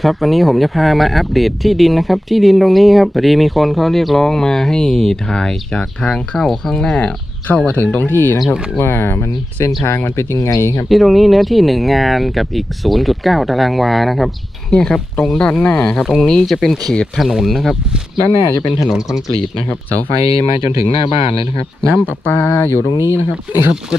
ครับวันนี้ผมจะพามาอัปเดตที่ดินนะครับ ที่ดินตรงนี้ครับพอดีมีคนเขาเรียกร้องมาให้ถ่ายจากทางเข้าข้างหน้า เข้ามาถึงตรงที่นะครับ ว่ามันเส้นทางมันเป็นยังไงครับ ที่ตรงนี้เนื้อที่หนึ่งงานกับอีก 0.9 ตารางวานะครับเนี่ยครับตรงด้านหน้าครับ ตรงนี้จะเป็นเขตถนนนะครับ ด้านหน้าจะเป็นถนนคอนกรีตนะครับ เสาไฟมาจนถึงหน้าบ้านเลยนะครับ น้ำประปาอยู่ตรงนี้นะครับนี่ครับก็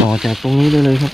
ต่อจากตรงนี้ได้เลยครับ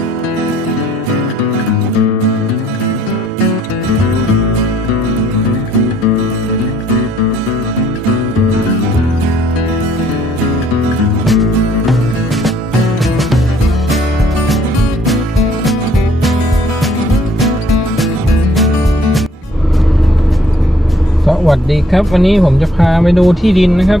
วัสดีครับวันนี้ผมจะพาไปดูที่ดินนะครับ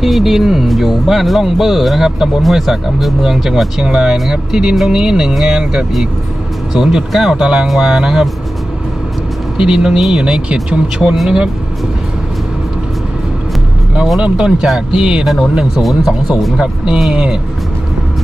ที่ดินอยู่บ้านล่องเบอร์นะครับตำบลห้วยสักอำเภอเมืองจังหวัดเชียงรายนะครับ ที่ดินตรงนี้หนึ่งงานกับอีก 0.9 ตารางวานะครับ ที่ดินตรงนี้อยู่ในเขตชุมชนนะครับ เราเริ่มต้นจากที่ถนน 1020 ครับ นี่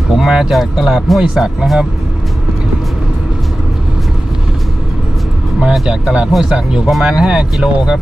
ผมมาจากตลาดห้วยสักนะครับมาจากตลาดห้วยสักอยู่ประมาณ 5 กิโลครับ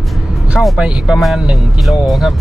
เข้าไปอีกประมาณ1กิโลครับ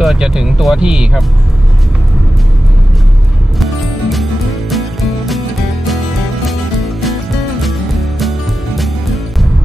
ก็จะถึงตัวที่ครับ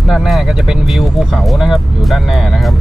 ด้านหน้าก็จะเป็นวิวภูเขานะครับ อยู่ด้านหน้านะครับ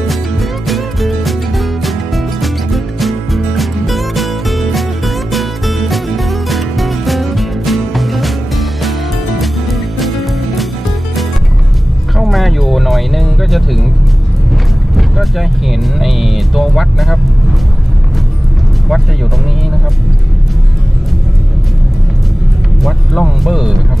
วัดล่องเบอร์ครับ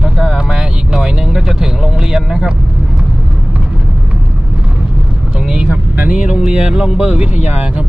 แล้วก็มาอีกหน่อยนึงก็จะถึงโรงเรียนนะครับ ตรงนี้ครับ อันนี้โรงเรียนล่องเบอร์วิทยาครับ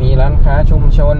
มีร้านค้าชุมชน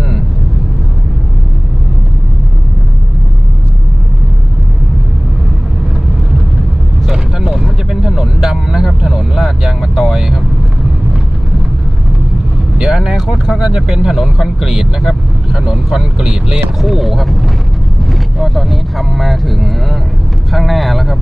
ถนนมันจะเป็นถนนดำนะครับ ถนนลาดยางมะตอยครับ เดี๋ยวอนาคต เขาก็จะเป็นถนนคอนกรีตนะครับ ถนนคอนกรีตเลนคู่ครับ ก็ตอนนี้ทำมาถึงข้างหน้าแล้วครับ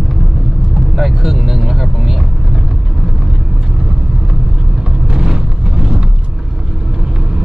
ได้ครึ่งหนึ่งแล้วครับ ตรงนี้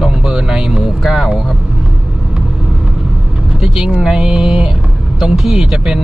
ลงเบอร์ในหมู่เก้าครับ ที่จริงในตรงที่จะเป็น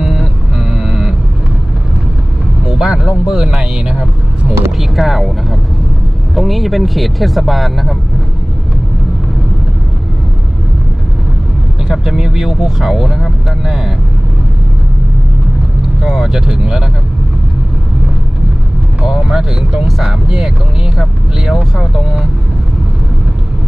หมู่บ้านล่องเบอร์ในนะครับ หมู่ที่เก้านะครับ ตรงนี้จะเป็นเขตเทศบาลนะครับ นี่ครับ จะมีวิวภูเขานะครับ ด้านหน้า ก็จะถึงแล้วนะครับพอมาถึงตรงสามแยกตรงนี้ครับ เลี้ยวเข้าตรง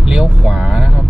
เลี้ยวขวานะครับ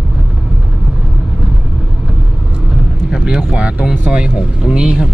นี่ครับเลี้ยวขวาตรงซอยหกตรงนี้ครับ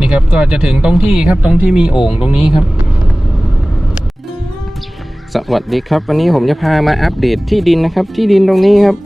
นี่ครับก็จะถึงตรงที่ครับตรงที่มีโอ่งตรงนี้ครับ สวัสดีครับ วันนี้ผมจะพามาอัปเดตที่ดินนะครับ ที่ดินตรงนี้ครับ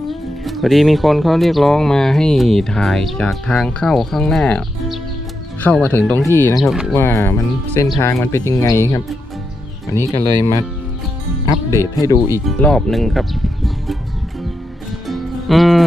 พอดีมีคนเขาเรียกร้องมาให้ถ่ายจากทางเข้าข้างหน้า เข้ามาถึงตรงที่นะครับ ว่ามันเส้นทางมันเป็นยังไงครับ วันนี้ก็เลยมาอัปเดตให้ดูอีกรอบหนึ่งครับอืม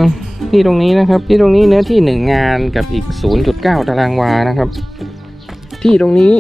ที่ตรงนี้นะครับ ที่ตรงนี้เนื้อที่หนึ่งงานกับอีก 0.9 ตารางวานะครับ ที่ตรงนี้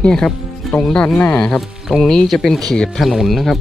เนี่ยครับ ตรงด้านหน้าครับ ตรงนี้จะเป็นเขตถนนนะครับ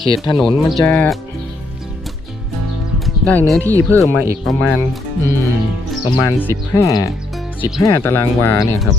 เขตถนนมันจะได้เนื้อที่เพิ่มมาอีกประมาณ อืม ประมาณ15 15ตารางวาเนี่ยครับ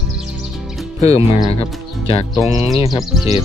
เพิ่มมาครับ จากตรงนี้ครับ เขต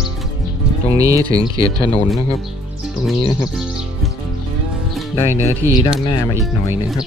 ตรงนี้ถึงเขตถนนนะครับ ตรงนี้นะครับ ได้เนื้อที่ด้านหน้ามาอีกหน่อยนึงครับ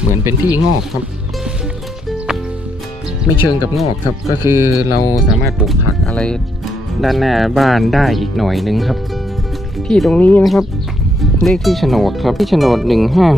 เหมือนเป็นที่งอกครับ ไม่เชิงกับงอกครับ ก็คือเราสามารถปลูกผักอะไรด้านหน้าบ้านได้อีกหน่อยหนึ่งครับ ที่ตรงนี้นะครับเลขที่โฉนดครับที่โฉนด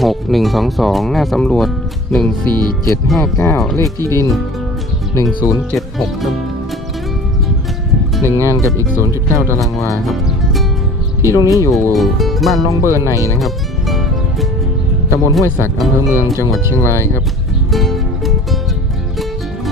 156 122 หน้าสำรวจ 14759 เลขที่ดิน 1076 ครับหนึ่งงานกับอีก 0.9 ตารางวาครับ ที่ตรงนี้อยู่บ้านล่องเบอร์ในนะครับตำบลห้วยสักอำเภอเมืองจังหวัดเชียงรายครับ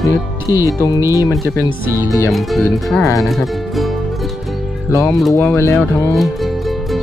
เนื้อที่ตรงนี้มันจะเป็นสี่เหลี่ยมผืนผ้านะครับ ล้อมรั้วไว้แล้วทั้ง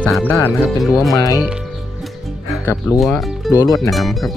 สามด้านนะครับ เป็นรั้วไม้ กับรั้วรั้วลวดหนามครับ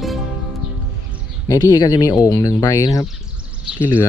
ในที่ก็จะมีโอ่งหนึ่งใบนะครับ ที่เหลือ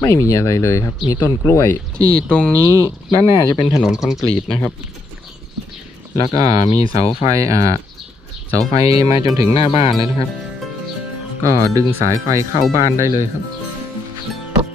ไม่มีอะไรเลยครับ มีต้นกล้วย ที่ตรงนี้ด้านหน้าจะเป็นถนนคอนกรีตนะครับ แล้วก็มีเสาไฟอ่าเสาไฟมาจนถึงหน้าบ้านเลยนะครับ ก็ดึงสายไฟเข้าบ้านได้เลยครับ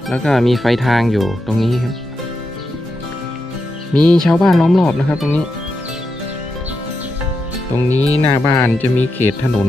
แล้วก็มีไฟทางอยู่ตรงนี้ครับ มีชาวบ้านล้อมรอบนะครับ ตรงนี้ ตรงนี้หน้าบ้านจะมีเขตถนน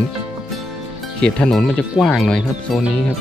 เขตถนนมันจะกว้างหน่อยครับ โซนนี้ครับ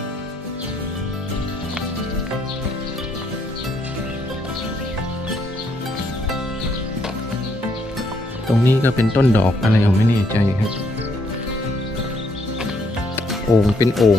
ตรงนี้ก็เป็นต้นดอกอะไรผมไม่แน่ใจครับ โอ่งเป็นโอ่ง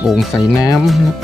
โอ่งใส่น้ำนะ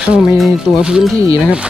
เข้าไปในตัวพื้นที่นะครับ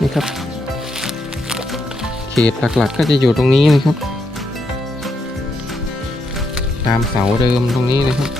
นี่ครับ เขตหลักๆก็จะอยู่ตรงนี้นะครับ ตามเสาเดิมตรงนี้นะครับ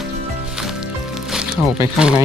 เข้าไปข้างใน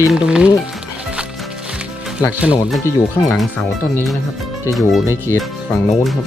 ดินตรงนี้ หลักโฉนดมันจะอยู่ข้างหลังเสาต้นนี้นะครับ จะอยู่ในเขตฝั่งโน้นครับ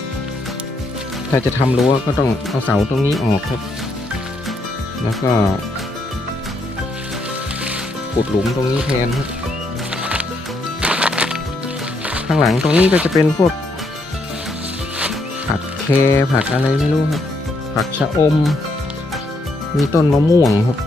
ถ้าจะทำรั้วก็ต้องเอาเสาตรงนี้ออกครับ แล้วก็ขุดหลุมตรงนี้แทนครับ ข้างหลังตรงนี้ก็จะเป็นพวก ผักแคผักอะไรไม่รู้ครับ ผักชะอม มีต้นมะม่วงครับ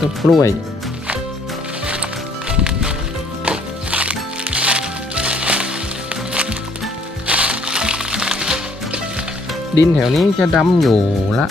ต้นกล้วย ดินแถวนี้จะดำอยู่ละ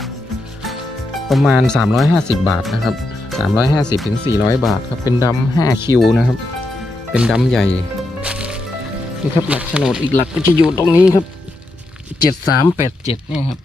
ประมาณ 350 บาทนะครับ 350ถึง400 บาทครับ เป็นดำ5คิวนะครับ เป็นดำใหญ่นี่ครับหลักโฉนดอีกหลักก็จะอยู่ตรงนี้ครับ 7387เนี่ยครับ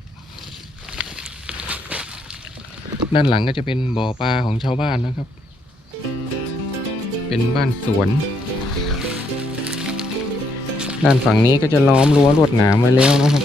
ด้านหลังก็จะเป็นบ่อปลาของชาวบ้านนะครับ เป็นบ้านสวนด้านฝั่งนี้ก็จะล้อมรั้วลวดหนามไว้แล้วนะครับ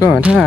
ก็ถ้า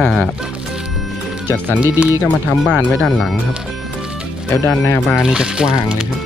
จัดสรรดีๆก็มาทำบ้านไว้ด้านหลังครับ แล้วด้านหน้าบ้านนี่จะกว้างเลยครับ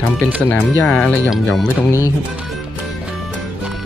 ทำเป็นสนามหญ้าอะไรหย่อมๆไว้ตรงนี้ครับ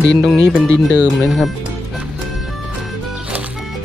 ดินตรงนี้เป็นดินเดิมเลยนะครับ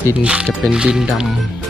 ดินจะเป็นดินดำ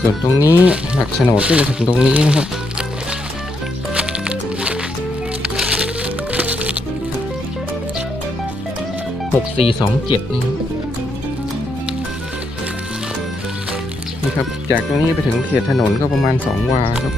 ส่วนตรงนี้หลักโฉนดก็จะถึงตรงนี้นะครับ หกสี่สองเจ็ดนี่นี่ครับ จากตรงนี้ไปถึงเขตถนนก็ประมาณสองวาครับ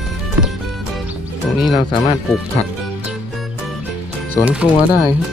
ตรงนี้เราสามารถปลูกผัก สวนครัวได้ครับ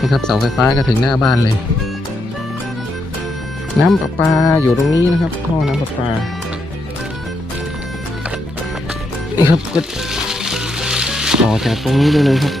นะครับเสาไฟฟ้าก็ถึงหน้าบ้านเลย น้ำประปาอยู่ตรงนี้นะครับท่อน้ำประปา นี่ครับก็ต่อจากตรงนี้ด้เลยครับ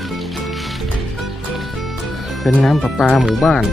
เป็นน้ำประปาหมู่บ้าน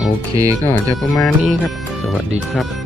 โอเคก็จะประมาณนี้ครับ สวัสดีครับ